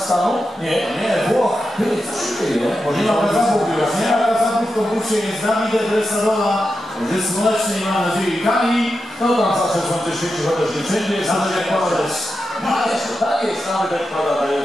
Kazachstanu? Nie, nie, Włoch. Ty, dzieje? Nie ma Kazachów teraz, nie ma Kazachów, w konkursie jest Dawid Dresadowa ze Słonecznej, mam nadzieję, Kali. No tam zawsze w słońce świeci, chociaż nie wszędzie jest, ale jak. No jest, tak jest, nawet jak podaje.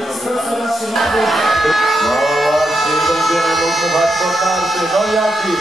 Teraz się mogą... No właśnie, będziemy potarty. No jaki?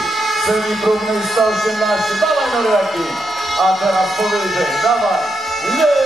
Celi próbnej 118. Dawaj no jaki? A teraz powyżej. Dawaj. No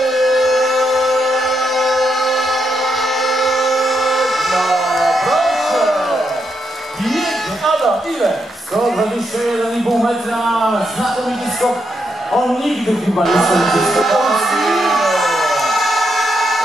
Ile? 121,5 metra, znakomity skok. On nigdy chyba nie skończy skoku.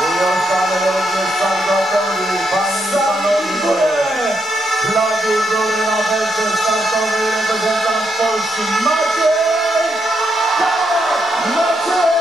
I ostanę również sam gotowy. Panie i panowie. Flagi góry na welce startowy reprezentant Polski. Maciej! Maciej!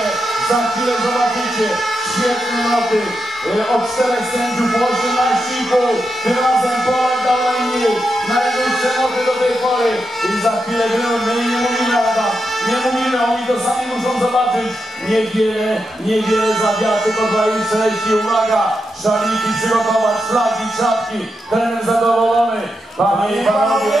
Od czterech sędziów po 18,5, tym razem Polak dał najmniej, najdłuższe noty do tej pory. I za chwilę wiemy, my nie mówimy Adam, nie mówimy, oni to sami muszą zobaczyć, niewiele, niewiele zawiat, tylko 26 i uwaga, szaliki przygotować, flagi, czapki, trener zadowolony, panie i panowie!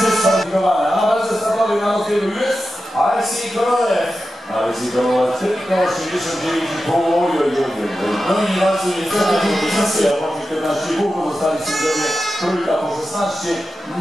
Zeskwalifikowane. A na walce startowej na Rosję jest Aleksiej Korolew. Ale zikował tylko 69,5 oj, oj, oj, oj. No i razu niestety Pozycja, Włoch 14,5, pozostali sędziowie trójka po 16.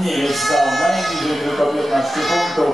Niemiec dał najniżej tylko 15 punktów.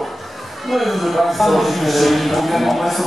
No i drodzy Państwo, oczywiście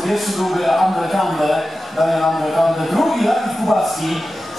pierwszy byłby Andre Kande, Daniel Andre Kande, drugi Dawid Kubacki,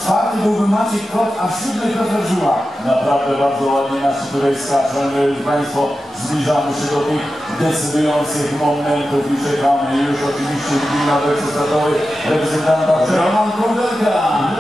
Czwarty byłby Maciej Kot, a siódmy Piotr Żuła. Naprawdę bardzo ładnie nasi tutaj skaczą. Państwo, zbliżamy się do tych decydujących momentów i czekamy już oczywiście na weksu startowy reprezentanta. Roman Kodelka!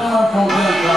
Roman Kodelka!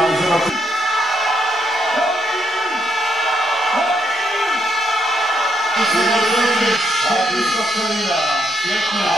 Piękna!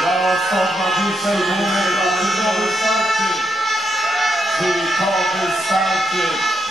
Brawo, stąd na dłuższej, numer, na wystarczy.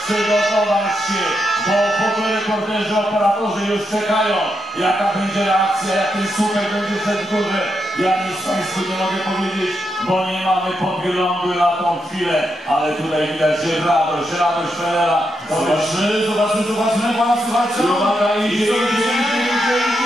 Przygotować się, bo fotoreporterzy, operatorzy już czekają. Jaka będzie reakcja, jak ten słupek będzie w górę. Ja nic Państwu nie mogę powiedzieć, bo nie mamy podglądu na tą chwilę. Ale tutaj widać, że radość, radość trenera. Zobaczmy, zobaczmy, zobaczmy, pana słuchacza. I uwaga, idzie, idzie, idzie, idzie,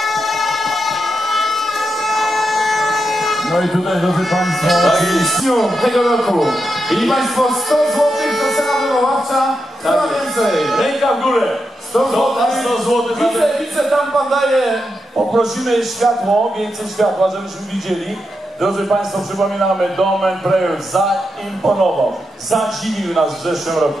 Poprosimy światło, więcej światła, żebyśmy widzieli. Drodzy Państwo, przypominamy, Domen Prejuc zaimponował, zadziwił nas w zeszłym roku.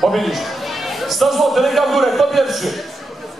Powiedzieliśmy. 100 zł, ręka w górę, kto pierwszy?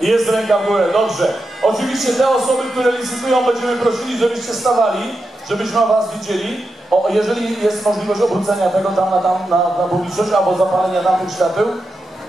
Jest ręka w górę, dobrze. Oczywiście te osoby, które licytują, będziemy prosili, żebyście stawali, żebyśmy was widzieli. O, jeżeli jest możliwość obrócenia tego tam na, tam na, na publiczność albo zapalenia tamtych świateł.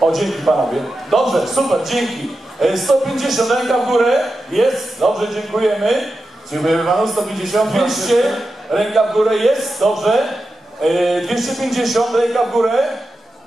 O, dzięki panowie. Dobrze, super, dzięki. E, 150, ręka w górę. Jest, dobrze, dziękujemy. Dziękujemy panu, 150, 200, ręka w górę jest, dobrze. E, 250, ręka w górę.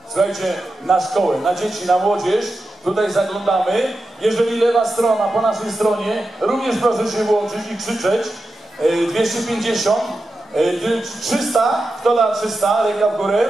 Słuchajcie, na szkołę, na dzieci, na młodzież. Tutaj zaglądamy. Jeżeli lewa strona po naszej stronie, również proszę się włączyć i krzyczeć. E, 250, e, ty- 300, kto da 300, ręka w górę.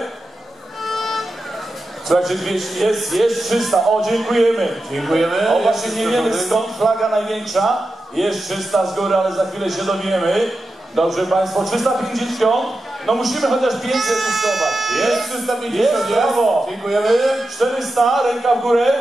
Słuchajcie, 200, jest, jest 300, o dziękujemy. Dziękujemy. O właśnie nie wiemy skąd flaga największa. Jest 300 z góry, ale za chwilę się dowiemy. Dobrze Państwo, 350. No musimy chociaż 500 listować. Jest 350, Jest, brawo. Dziękujemy. 400, ręka w górę.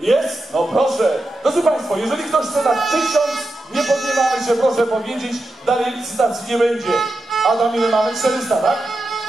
Jest? No proszę. Drodzy Państwo, jeżeli ktoś chce dać 1000, nie podniewamy się, proszę powiedzieć. Dalej licytacji nie będzie. Adam, ile mamy? 400, tak?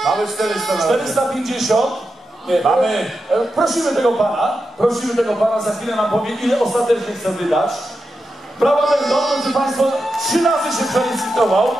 Mamy 400 na razie. 450. Nie, Mamy. e, Prosimy tego pana, prosimy tego pana, za chwilę nam powie, ile ostatecznie chce wydać. Brawa będą, drodzy Państwo, trzy razy się przelicytował.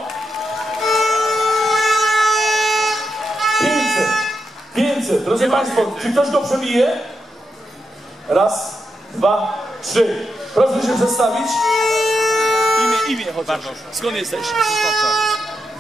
500, 500. Drodzy Państwo, czy ktoś go przebije? Raz, dwa, trzy. Proszę się przedstawić. Imię, imię chociaż. Skąd jesteś?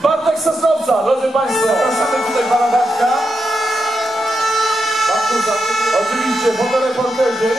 Bartek Sosnowca, drodzy Państwo, zapraszamy tutaj pana Bartka. Bartku, za- Oczywiście fotoreporterzy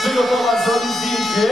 przygotować zrobić zdjęcie.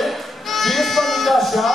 Gdzie jest pani Kasia?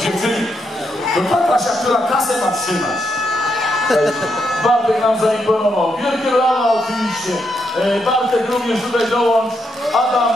Dziewczyny, to ta Kasia, która kasę ma trzymać. Bartek nam zaimponował. Wielkie brawa oczywiście. E, Bartek również tutaj dołącz. Adam.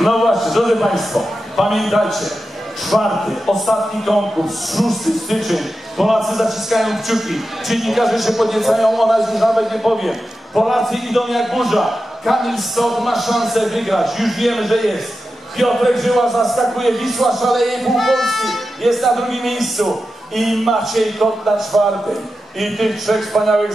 No właśnie, drodzy Państwo, pamiętajcie. Czwarty, ostatni konkurs, 6 styczeń. Polacy zaciskają kciuki. Dziennikarze się podniecają, ona już nawet nie powiem. Polacy idą jak burza. Kamil Stok ma szansę wygrać. Już wiemy, że jest. Piotrek Żyła zaskakuje, Wisła szaleje, pół Polski jest na drugim miejscu i Maciej Kot na czwartym. I tych trzech wspaniałych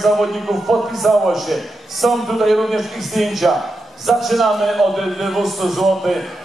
zawodników podpisało się. Są tutaj również ich zdjęcia. Zaczynamy od 200 zł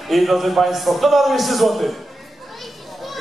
i drodzy Państwo, dał jeszcze złoty?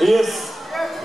Jest.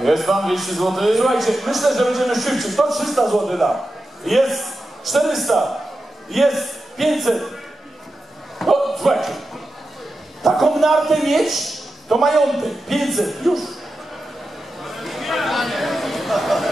Jest tam 200 zł. Słuchajcie, myślę, że będziemy szybciej. Kto 300 zł da? Jest 400. Jest 500. No, słuchajcie. Taką nartę mieć, to majątek. 500. Już.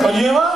To nie ma?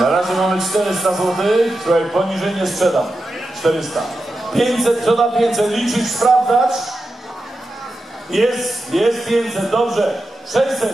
Na razie mamy 400 zł. Słuchaj, poniżej nie sprzedam. 400. 500, sprzeda 500. Liczyć, sprawdzać. Jest, jest 500. Dobrze. 600.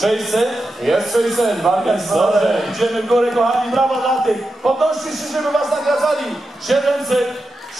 600. Jest 600. Walka jest Dobrze, idziemy w górę, kochani, brawa dla tych. Podnoście się, żeby was nagradzali. 700,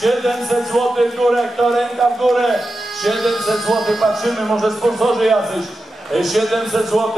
700 zł w górę, kto ręka w górę. 700 zł, patrzymy, może sponsorzy jacyś. E, 700 zł,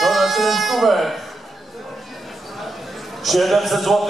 To na 7 stówek. 700 zł,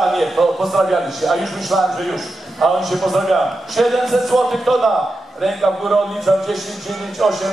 a nie, pozdrawiali się, a już myślałem, że już, a oni się pozdrawiają. 700 zł, kto da? Ręka w górę, odliczam 10, 9, 8.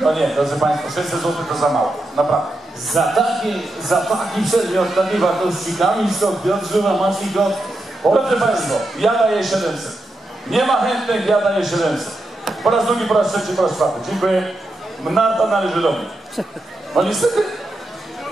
No nie, drodzy Państwo, 600 zł to za mało, naprawdę. Za taki, za taki przedmiot takiej wartości Kamil Stok, Piotr Żyła, Maciej Kot. Drodzy Państwo, ja daję 700. Nie ma chętnych, ja daję 700. Po raz drugi, po raz trzeci, po raz czwarty. Dziękuję. Narta należy do mnie. No niestety.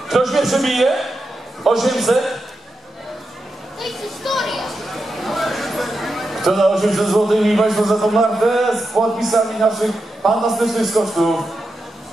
Ktoś mnie przebije? 800? To jest historia. Kto da 800 zł i Państwo za tą nartę z podpisami naszych fantastycznych skoczków.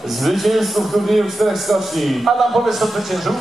Zwycięzców turnieju czterech skoczni. Adam, powiedz, kto zwyciężył?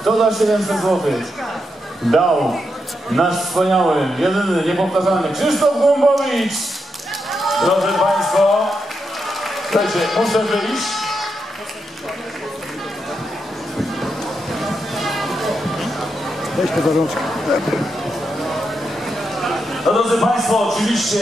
Kto da 700 zł? Dał nasz wspaniały, jedyny, niepowtarzalny Krzysztof Głąbowicz. Drodzy Państwo, słuchajcie, muszę wyjść. Weź po gorączkę. No drodzy Państwo, oczywiście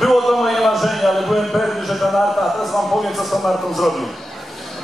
było to moje marzenie, ale byłem pewny, że ta narta, a teraz Wam powiem, co z tą nartą zrobił.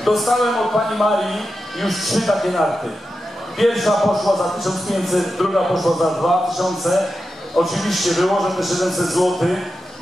Dostałem od Pani Marii już trzy takie narty. Pierwsza poszła za 1500, druga poszła za 2000. Oczywiście wyłożę te 700 zł,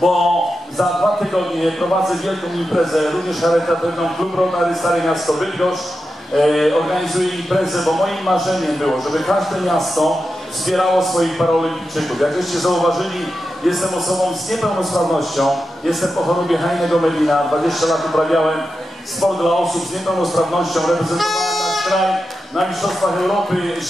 bo za dwa tygodnie prowadzę wielką imprezę, również charytatywną, Klub Rotary Stare Miasto Bydgoszcz. E, organizuję imprezę, bo moim marzeniem było, żeby każde miasto wspierało swoich paraolimpijczyków. Jak żeście zauważyli, jestem osobą z niepełnosprawnością, jestem po chorobie Heinego Melina, 20 lat uprawiałem sport dla osób z niepełnosprawnością, reprezentowałem nasz kraj na Mistrzostwach Europy,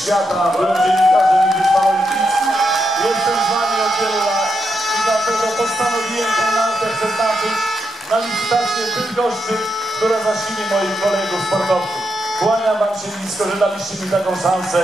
świata, byłem dziennikarzem Igrzysk Paralimpijskich. Jestem z Wami od wielu lat i dlatego postanowiłem tę nartę przeznaczyć na licytację Bydgoszczy. która zasili moich kolegów sportowców. Kłaniam wam się nisko, że daliście mi taką szansę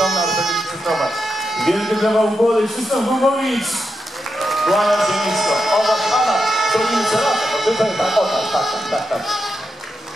tą nartę wylicytować. Wielkie brawa u góry, Krzysztof Gubowicz. Kłaniam się nisko. Oba pana, to mi Tutaj tak, o tak, tak, tak, tak, tak.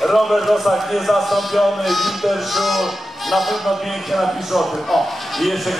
Robert Rosak niezastąpiony, Winter Shoe, na pewno pięknie napisze o tym. O, i jeszcze,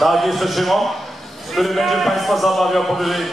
tak, jeszcze Szymon, który będzie Państwa zabawiał powyżej.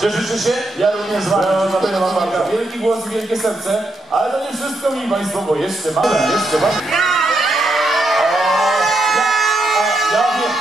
Cieszycie się? Ja również z Wami. Wielki głos i wielkie serce, ale to nie wszystko mi Państwo, bo jeszcze mam, jeszcze mam. O, ja, a, ja wiem.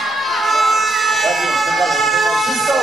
Ja wiem, przepraszam, przepraszam. Wszystko,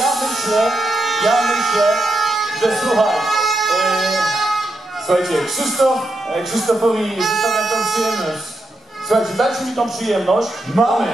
ja myślę, ja myślę, że słuchaj, e, słuchajcie, Krzysztof, e, Krzysztofowi zostawiam tą przyjemność. Słuchajcie, dajcie mi tą przyjemność. Mamy,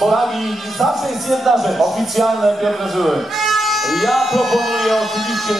bo nami zawsze jest jedna rzecz. Oficjalne Piotra Żyły. Ja proponuję oczywiście,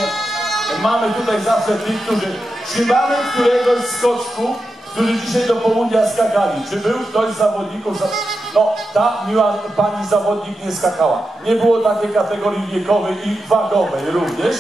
mamy tutaj zawsze tych, którzy, czy mamy któregoś z skoczków, którzy dzisiaj do południa skakali? Czy był ktoś z zawodników? za- No, ta miła pani zawodnik nie skakała. Nie było takiej kategorii wiekowej i wagowej również.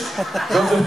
Drodzy,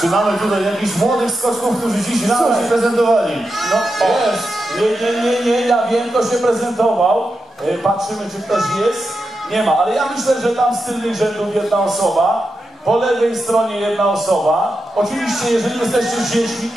Czy mamy tutaj jakichś młodych skoczków, którzy dziś rano się prezentowali? No, jest. Nie, nie, nie, nie, ja wiem, kto się prezentował. E, Patrzymy, czy ktoś jest. Nie ma, ale ja myślę, że tam z tylnych rzędów jedna osoba, po lewej stronie jedna osoba. Oczywiście, jeżeli jesteście z dziećmi,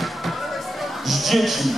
z dziećmi.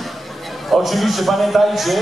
Oczywiście, pamiętajcie,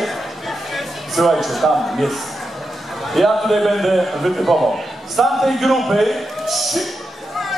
słuchajcie, tam jest. Ja tutaj będę wytypował. Z tamtej grupy trzy,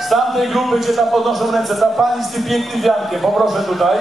z tamtej grupy, gdzie tam podnoszą ręce, ta pani z tym pięknym wiankiem, poproszę tutaj.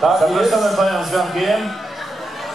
Tak, Zapraszamy panią z wiankiem.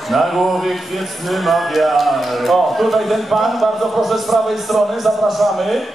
Na głowie kwietny ma wiarę. O, tutaj ten pan, bardzo proszę z prawej strony, zapraszamy.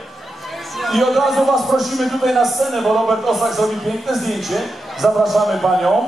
I od razu was prosimy tutaj na scenę, bo Robert Osak zrobi piękne zdjęcie. Zapraszamy panią.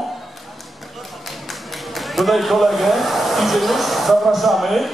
Tutaj kolegę, idzie już, zapraszamy.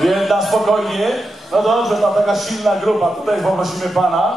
Jedna spokojnie. No dobrze, ta taka silna grupa. Tutaj poprosimy pana.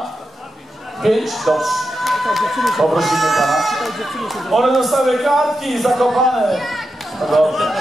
Pięć? Dobrze. Poprosimy pana. One dostały kartki zakopane. No dobrze.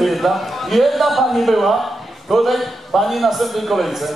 Jedna. Jedna pani była. Tutaj pani na następnej kolejce.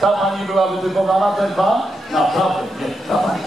Ta pani była wytypowana, ten pan? Naprawdę, nie, ta pani.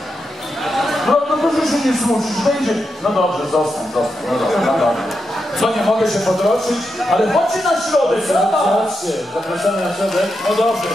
No, no proszę się nie smucić, wejdzie. No dobrze, zostań, zostań. No dobrze, no dobrze. Co, nie mogę się podroczyć? Ale chodźcie na środek, zobacz. Zobaczcie, zapraszamy na środek. No dobrze.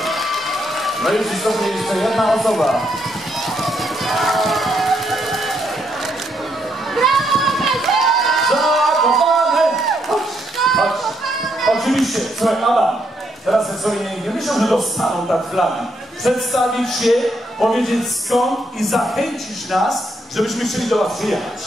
No i przystąpi jeszcze jedna osoba. Oczywiście, słuchaj, Adam, teraz sobie nie, nie myślę, że dostaną tak flagi. Przedstawić się, powiedzieć skąd i zachęcić nas, żebyśmy chcieli do was przyjechać.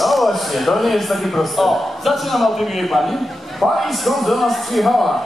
No właśnie, to nie jest takie proste. O, zaczynam od imienia pani. Pani skąd do nas przyjechała?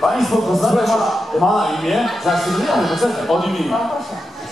Pani spod Poznania ma, ma imię? Się dowiemy, poczekaj. Od imienia.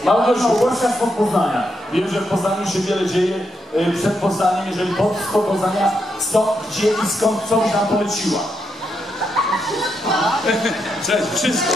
Małgosia Małgosia spod Poznania. Wiem, że w Poznaniu się wiele dzieje y, przed Poznaniem, jeżeli pod, spod Poznania, co, gdzie i skąd coś nam poleciła. Cześć, wszystko.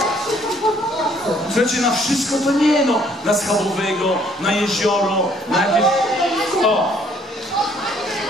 Słuchajcie, na wszystko to nie, no. Na schabowego, na jezioro, na jakieś... O!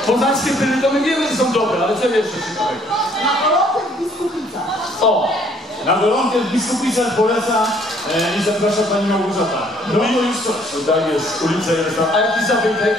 Poznańskie pyry to my wiemy, że są dobre, ale co jeszcze ciekawego? O! Na gorączkę w Biskupicach poleca e, i zaprasza pani Małgorzata. No i już coś. Tutaj jest ulica jest tam. A jaki zabytek?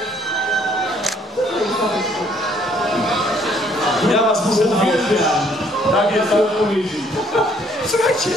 Ja was muszę nauczyć. Uwielbiam. Tak jest, Takie odpowiedzi. Słuchajcie,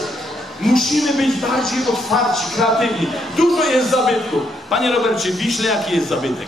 musimy być bardziej otwarci, kreatywni. Dużo jest zabytków. Panie Robercie, Wiśle jaki jest zabytek?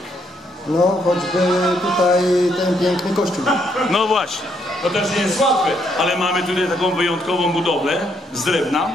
No, choćby tutaj ten piękny kościół. No właśnie, to też nie jest łatwe, ale mamy tutaj taką wyjątkową budowlę z drewna.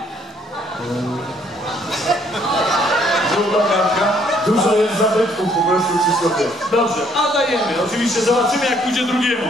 druga kartka. Dużo jest zabytków po prostu Krzysztofie. Dobrze, a dajemy. Oczywiście zobaczymy jak pójdzie drugiemu.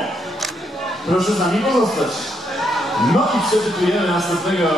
Proszę z nami pozostać. No i przeczytujemy następnego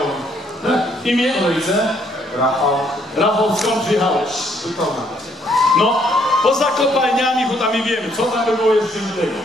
tak, Imię? kolejce. Rafał Rafał, skąd przyjechałeś? Bytona. No, poza kopalniami, bo tam nie wiemy, co tam by było jeszcze innego.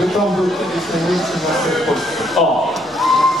Bytom był kiedyś największy miastem w Polsce. O,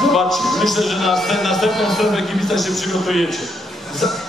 zobaczcie, myślę, że na następ- następną strefę kibica się przygotujecie.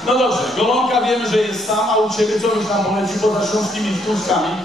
No dobrze, Golonka wiemy, że jest tam, a u Ciebie co byś nam poleci poza śląskimi wtórskami?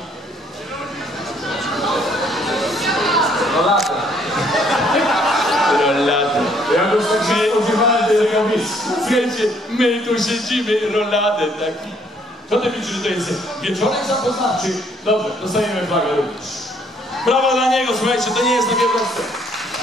Roladę. Roladę. Jakoś tak się spodziewałem tej rękawiczki. Słuchajcie, my tu siedzimy, roladę taki. Co ty widzisz, że to jest wieczorek zapoznawczy? Dobrze, dostajemy flagę również. Brawo dla niego, słuchajcie, to nie jest takie proste.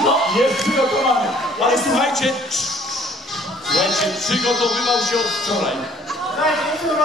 No, jest przygotowany, ale słuchajcie, słuchajcie, przygotowywał się od wczoraj. Słuchajcie, jestem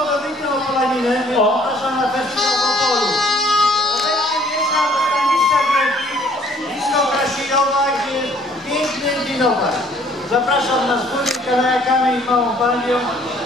więc O. zapraszam na festiwal w Opolu. Obecnie mieszkam w stanowiska Wielki, blisko Krasilowa, gdzie jest piękny winowar. Zapraszam na wspólny kajakami i małą bandią.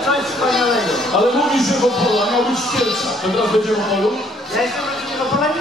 Coś wspaniałego. Ale mówisz, że w Opolu, a miał być w Kielcach. To teraz będzie w Opolu? Ja jestem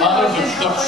ale jestem dobrze.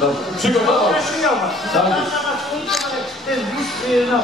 Dobrze, przygotował się. To jest bliski, no.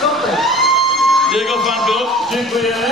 Super. Jego fanklub. Dziękujemy.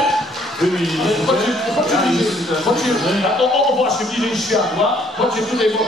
Wymieniliśmy. Chodźcie, chodźcie bliżej, chodźcie, o, o, o właśnie, bliżej światła. Chodźcie tutaj, bo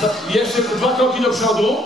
za, jeszcze dwa kroki do przodu.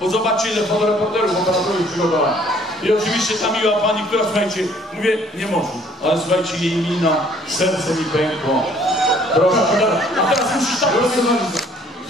Bo zobaczcie ile fotoreporterów, operatorów przygotowanych. I oczywiście ta miła pani, która słuchajcie, mówię, nie może. Ale słuchajcie, jej mina, serce mi pękło. Proszę, a teraz, a teraz musisz tak rozwiązać,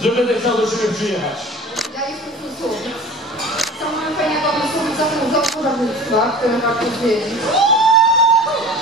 że będę chciał do ciebie przyjechać. Ja jestem Słubic. Są mamy fajnego Słubica Muzeum Pożarnictwa, które warto zwiedzić.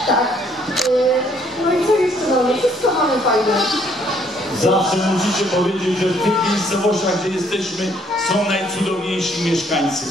Tak. Yy, No i co jeszcze mamy? Wszystko mamy fajne. Zawsze musicie powiedzieć, że w tych miejscowościach, gdzie jesteśmy, są najcudowniejsi mieszkańcy.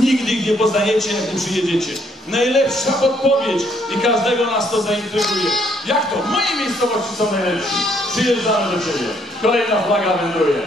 Nigdy ich nie poznajecie, jak tu przyjedziecie. Najlepsza podpowiedź i każdego nas to zaintryguje. Jak to? Moje miejscowości są najlepsi. Przyjeżdżamy do Ciebie. Kolejna flaga wędruje.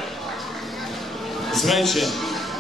Słuchajcie,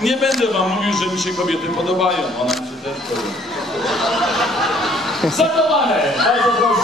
nie będę wam mówił, że mi się kobiety podobają. Ona mi się też podoba. Zakochane! Bardzo proszę.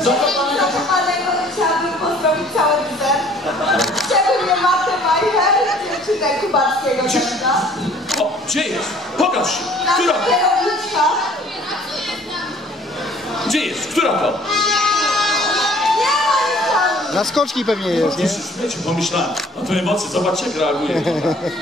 Zakochane! Zakochanego chciałabym pozdrowić cały widzę. Szczególnie Martę Majcher, dziewczynę kubackiego prawda? O, gdzie jest? Pokaż się. Która. Gdzie jest? Która to? Na skoczki pewnie jest, nie? Wiecie, pomyślałem, na to emocje, zobaczcie jak reaguje.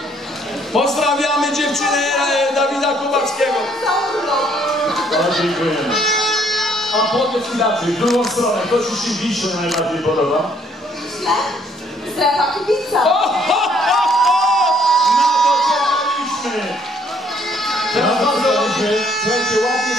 Pozdrawiamy dziewczynę e, Dawida Kubackiego. Bardzo dziękujemy. A powiedz inaczej, w drugą stronę, kto Ci się Wiśle najbardziej podoba? Myślę, strefa kibica.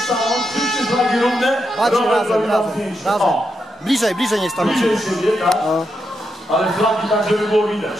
Stanąć, wszyscy flagi równe. Patrzcie Robert razem, robi razem, razem. O, Bliżej, bliżej nie stanąć. bliżej siebie, tak? Ale flagi tak, żeby było widać.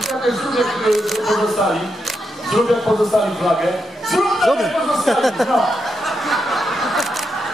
I tak jak zrób jak e, pozostali. Zrób jak pozostali flagę. Zrób tak jak pozostali, no.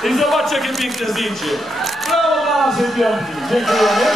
I zobaczcie jakie piękne zdjęcie. Brawo dla naszej piątki. Dziękujemy.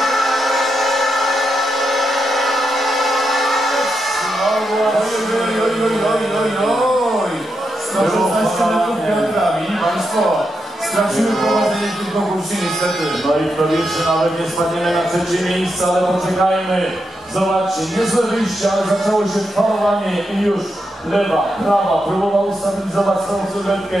Trzecie miejsce, ale poczekajmy. Zobaczcie, niezłe wyjście, ale zaczęło się parowanie i już lewa, prawa, próbował ustabilizować tą sylwetkę.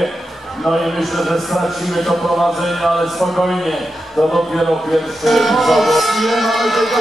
No i myślę, że stracimy to prowadzenie, ale spokojnie, to dopiero pierwszy zawód. Ile mamy tego?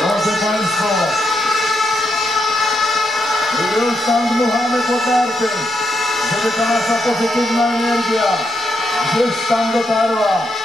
Proszę Państwa, już tam dmuchamy po karty, żeby ta nasza pozytywna energia gdzieś tam dotarła.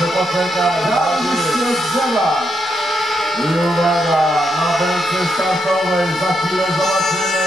Jeszcze poczekaj, Dawid się drzewa. I uwaga, na belce startowej za chwilę zobaczymy.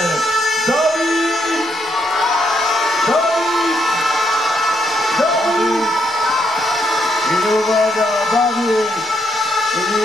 Dawid! Dawid! Dawid! I uwaga, Dawid! I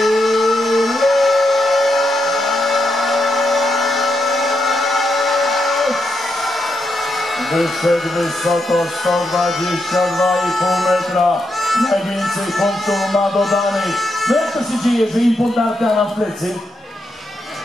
Wyszedł wysoko 122,5 metra. Najwięcej punktów ma dodanych. No jak to się dzieje, że impontarka nam w plecy?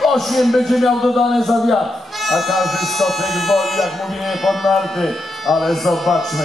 8 będzie miał dodane za wiatr. A każdy stoczek woli, jak mówimy, pod narty. Ale zobaczmy.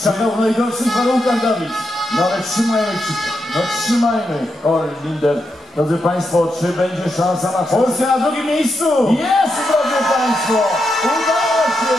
Skakał w najgorszych warunkach, Dawid. No ale trzymajmy kciuki. No trzymajmy. Oren Linder. Drodzy Państwo, czy będzie szansa na Polskę na drugim miejscu? Jest, drodzy Państwo! Udało się!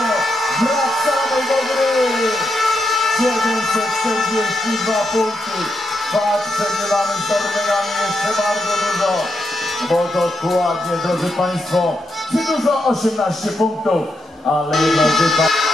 Wracamy do gry! 742 punkty. Patrz, przegrywamy z Norwegami jeszcze bardzo dużo. Bo dokładnie, drodzy Państwo, dużo 18 punktów. Ale drodzy Państwo,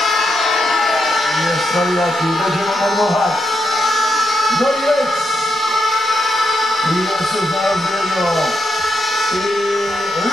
to jaki, będziemy mormować. No i jest! I na rozbiegu. I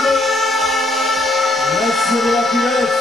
le... Lec, jaki lec!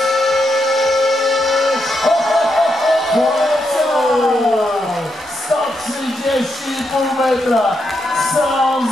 Ho, ho, ho, ho! Poleciał! 130,5 metra! Sam!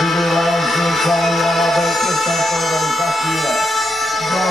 Wybywający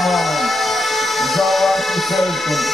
moment. Za łatwy sekund.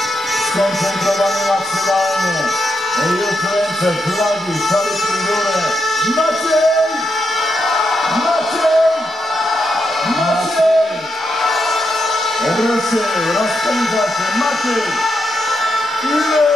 Skoncentrowany maksymalnie. Już ręce, flagi, szaliki w górę. Maciej! Maciej! Maciej! Ruszy, rozpędza się. Maciej! Brawo,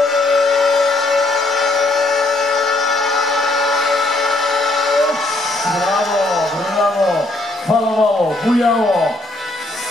bujało.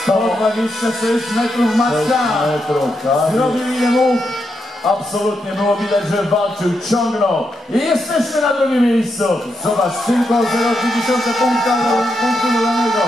126 metrów tak. Zrobił ile mógł. Absolutnie było widać, że walczył, ciągnął i jesteśmy na drugim miejscu. Zobacz, tylko 0,2 punkta do punktu dodanego.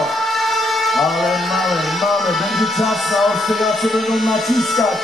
Ale mamy, mamy, będzie czas na Austriacy będą naciskać.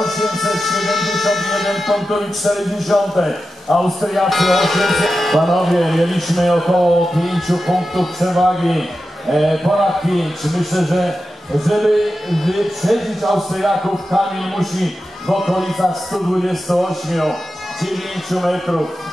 871 punktów i 40. Austriacy 800. Panowie, mieliśmy około 5 punktów przewagi. E, ponad 5. Myślę, że żeby wyprzedzić Austriaków, Kamil musi w okolicach 128, 9 metrów.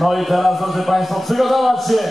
No i teraz, drodzy Państwo, przygotować się.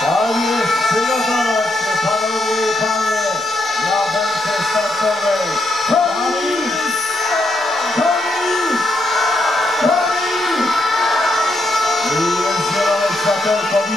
Tak jest, przygotować się, panowie i panie, na wędce startowej.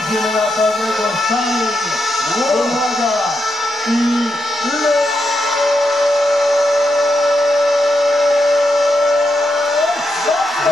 Widzimy na pewnego Kamil. Uwaga! I le...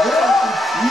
Jest!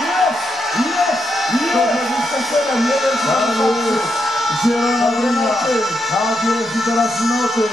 Jest! Jest! 127, jeden Mamy Zielona linia, tak jest i teraz noty.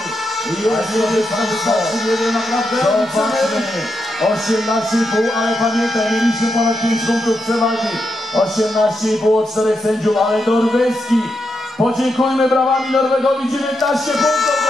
Jest Państwo. jeden naprawdę Zobaczmy, 18,5, ale pamiętaj, mieliśmy ponad 5 punktów przewagi. 18,5 od 4 sędziów, ale norweski. Podziękujmy brawami Norwegowi, 19 punktów.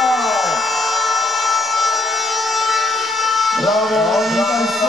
Brawo, brawo. Państwo.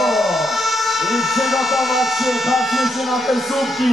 I przygotować się, patrzmy się na te słupki.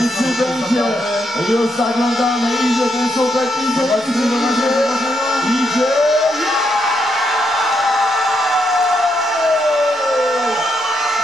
I czy będzie, już zaglądamy, idzie ten słupek, idzie, idzie, idzie, idzie.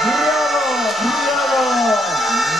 Brawo, brawo!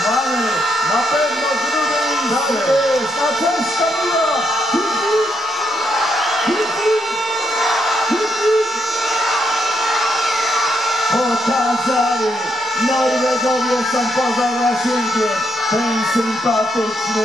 Mamy na pewno drugie miejsce. Tak jest, na cześć Kamila! Hip, hip! Hip, hip! Hip, hip! Pokazali! Norwegowie są poza zasięgiem. Ten sympatyczny,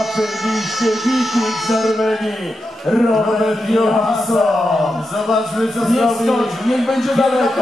oczywiście wiking z Norwegii, Robert Johansson. Zobaczmy co Niech skocz, niech będzie daleko,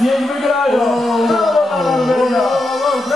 niech wygrają. Brawo Norwegia. brawo! Ale drodzy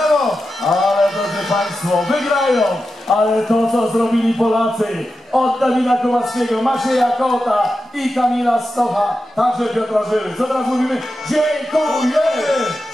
Państwo, wygrają! Ale to, co zrobili Polacy od Dawida Kowalskiego, Macieja Kota i Kamila Stocha, także Piotra Żyły. Co teraz mówimy? Dziękujemy!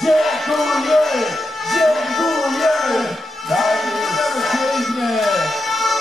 Dziękujemy! Dziękujemy! Tak jest, pięknie!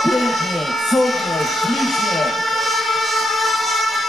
Pięknie, cudnie, ślicznie!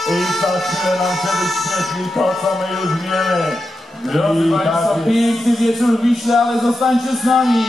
I za chwilę nam się wyświetli to, co my już wiemy. Drodzy I Państwo, tak piękny wieczór w Wiśle, ale zostańcie z nami.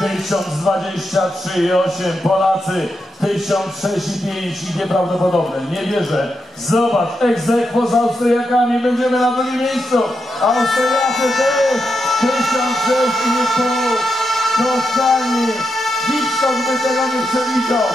1023,8 Polacy 1006,5 i nieprawdopodobne, nie wierzę. Zobacz, egzekwo z Austriakami, będziemy na drugim miejscu. Austriacy też 1006,5. Kochani, Hitchcock by tego nie przewidział.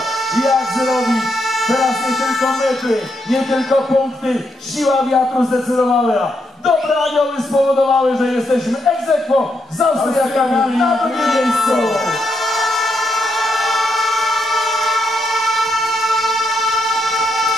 Jak zrobić? Teraz nie tylko mety, nie tylko punkty, siła wiatru zdecydowała. Dobra anioły spowodowały, że jesteśmy egzekwo z Austriakami na drugim miejscu.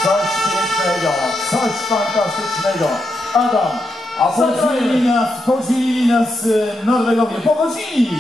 Coś pięknego, coś fantastycznego. Adam, A podzielili nas, podzielili nas e, Norwegowie. Pogodzili!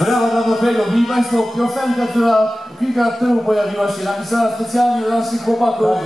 Brawa dla Dobrego. Widzi Państwo, piosenka, która kilka lat temu pojawiła się, napisana specjalnie dla naszych chłopaków.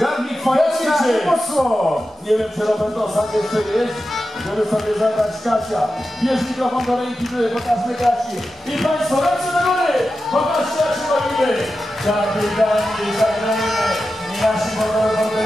Garbik Fajaczycy. Poszło. Nie wiem, czy Robert Osak jeszcze jest, żeby sobie zagrać Kasia. Bierz mikrofon do ręki, żeby pokażmy Kasi. I Państwo, ręce do góry! Pokażcie, jak się bawimy! Kapitalnie zagrajmy. I nasi moderatorzy,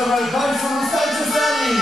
Robert. Państwo, zostańcie z nami.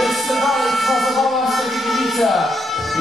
Jeszcze dalej trwa zabawa w Szczepikiewicza.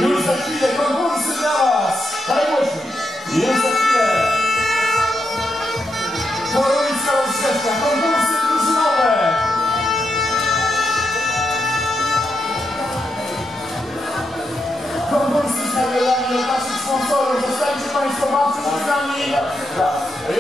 Już za chwilę konkursy dla Was. Daj głośniej. Jest za chwilę. Boronicka rozgrzewka, konkursy drużynowe. Konkursy z nagrodami od naszych sponsorów. Zostańcie Państwo bardzo z nami.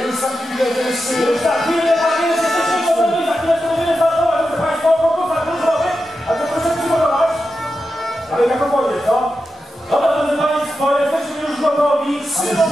Już za chwilę też... Chwilę, za chwilę Ale jak opowie, co? Dobra, drodzy Państwo, jesteśmy już gotowi. Szymon.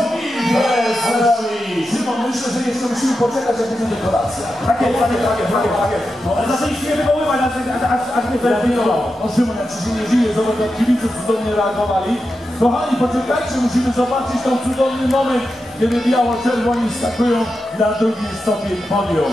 Szymon, myślę, że jeszcze musimy poczekać, jak będzie dekoracja. Tak jest, tak jest, tak jest, tak jest, tak jest. Zaczęliśmy wywoływać, aż, aż, aż, mnie zareagowało. No Szymon, jak się nie dzieje, zobacz jak kibice cudownie reagowali. Kochani, poczekajcie, musimy zobaczyć ten cudowny moment, kiedy biało-czerwoni skakują na drugi stopień podium.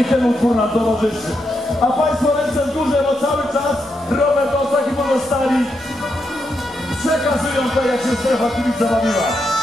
I ten utwór nam towarzyszy. A Państwo górze, bo cały czas Robert Osak i pozostali przekazują to, jak się strefa kibica bawiła.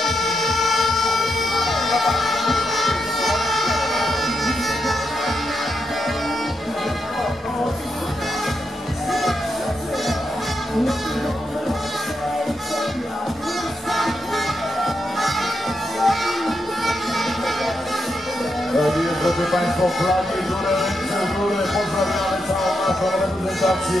Drodzy Państwo, flagi w górę, ręce w pozdrawiamy całą naszą reprezentację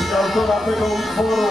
i autora tego utworu,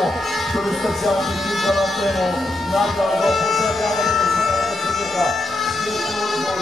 który specjalnie kilka lat temu nagrał, bo pozdrawiamy człowieka, świetny utwór.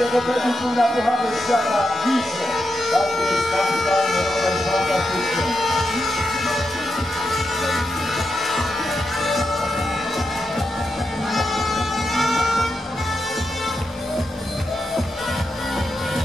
Jego debiut był na Pucharze Świata w Wiśle. Tak jest, kapitalny, fantastyczny.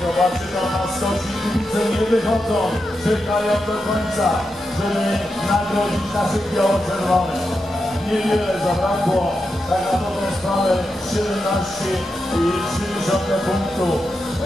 Zobaczcie tam na skoczy, kibice nie wychodzą, czekają do końca, żeby nagrodzić naszych biało-czerwonych. Niewiele zabrakło, tak na dobrą sprawę 17 i 30 punktów.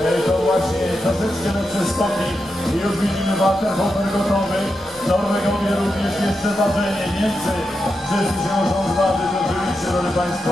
E, To właśnie troszeczkę lepsze skoki i już widzimy Walterhofer gotowy. Norwegowie również jeszcze ważenie, Niemcy wszyscy się muszą zważyć oczywiście, drodzy Państwo.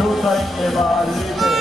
Tutaj nie ma lipy.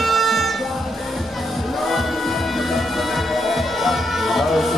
Widzimy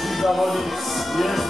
ci zawodnic. Jest.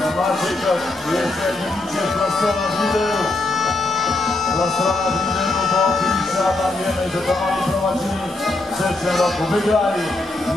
No Maciej Gok jest jak widzicie prostrona z liderów. Prostrona z liderów, bo oczywiście Adam wiemy, że to oni prowadzili w zeszłym roku. Wygrali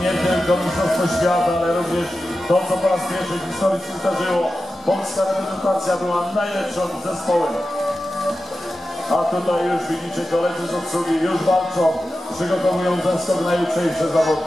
nie tylko Mistrzostwo Świata, ale również to, co po raz pierwszy w historii się zdarzyło. Polska reprezentacja była najlepszą zespołem. A tutaj już widzicie koledzy z obsługi już walczą, przygotowują zeskok na jutrzejsze zawody.